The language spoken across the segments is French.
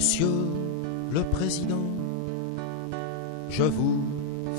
Monsieur le Président, je vous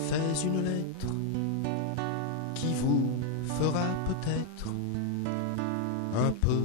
fais une lettre qui vous fera peut-être un peu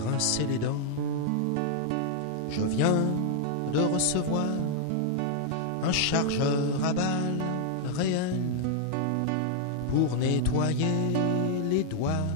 grincer les dents. Je viens de recevoir un chargeur à balles réel pour nettoyer les doigts,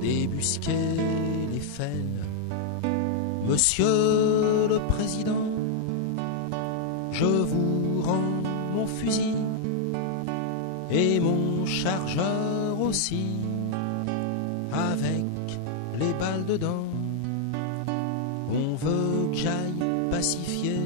débusquer les fêles. Monsieur le Président, je vous rends mon fusil et mon chargeur aussi, avec les balles dedans. On veut que j'aille pacifier,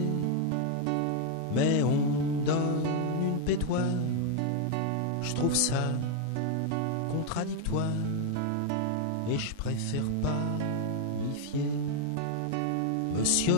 mais on donne une pétoire. Je trouve ça contradictoire et je préfère pas m'y fier. Monsieur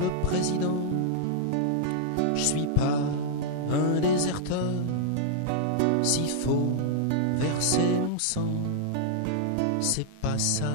le Président, je suis pas un déserteur. S'il faut verser mon sang, c'est pas ça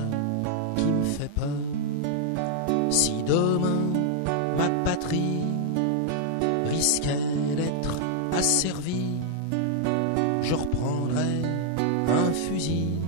qui me fait peur. Si demain ma patrie risquait d'être asservie, je reprendrais un fusil,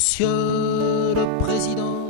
Monsieur le Président,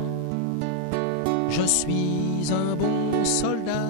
je suis un bon soldat,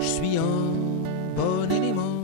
je suis un bon élément.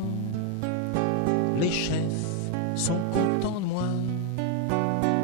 Les chefs sont contents de moi,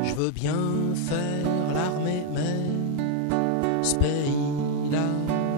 je veux bien faire l'armée, mais ce pays-là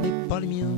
n'est pas le mien.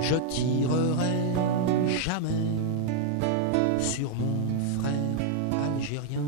Je tirerai jamais sur mon frère algérien,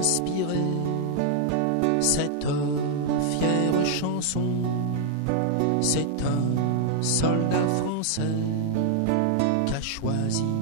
inspiré cette fière chanson. C'est un soldat français qui a choisi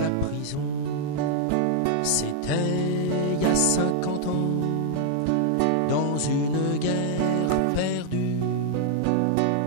la prison. C'était il y a 50 ans, dans une guerre perdue.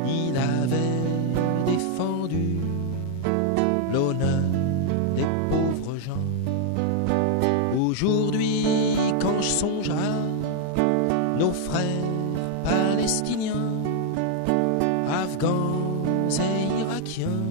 Il avait défendu l'honneur des pauvres gens. Aujourd'hui, frères palestiniens, afghans et irakiens,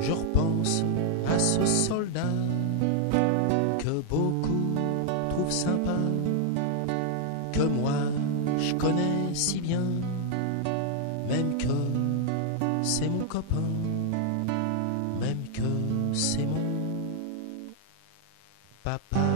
je repense à ce soldat que beaucoup trouvent sympa, que moi je connais si bien, même que c'est mon copain, même que c'est mon papa.